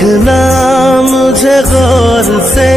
देखना मुझे गौर से।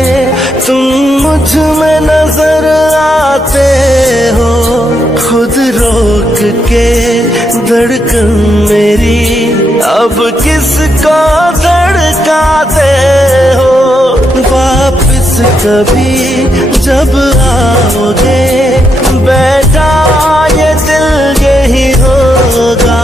तुम मुझमें नज़र आते हो। खुद रोक के धड़कन मेरी। अब किसको धड़काते हो? वापस कभी जब आओगे बेटा ये दिल यही होगा।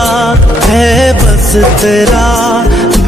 है बस तेरा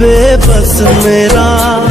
बेबस मेरा।